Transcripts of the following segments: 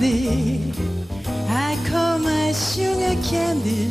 candy. I call my sugar candy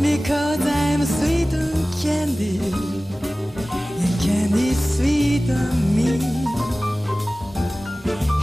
because I'm sweet on candy, and candy sweet on me.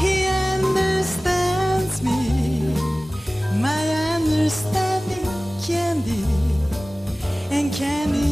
He understands me, my understanding candy, and candy's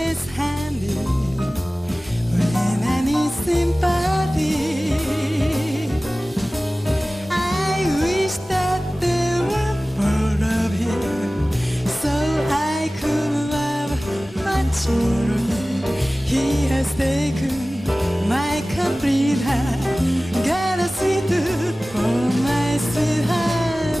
He has taken my complete heart, got a sweet tooth for my sweetheart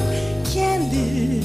candy.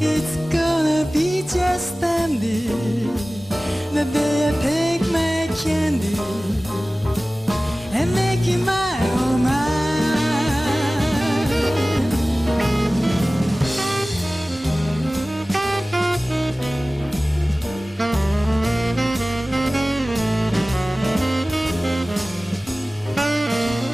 It's gonna be just dandy the day I take my candy and make it my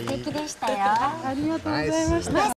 素敵でしたよ。ありがとうございました。